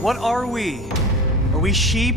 What are we? Are we sheep?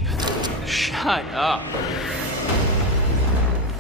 Shut up.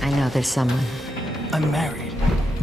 I know there's someone. I'm married.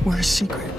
We're a secret.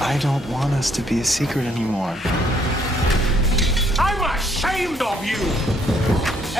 I don't want us to be a secret anymore. I'm ashamed of you!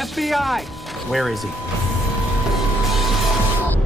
FBI! Where is he?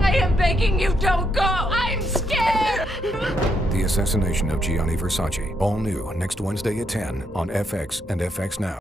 I am begging you, don't go! I'm scared! The Assassination of Gianni Versace. All new next Wednesday at 10 on FX and FX Now.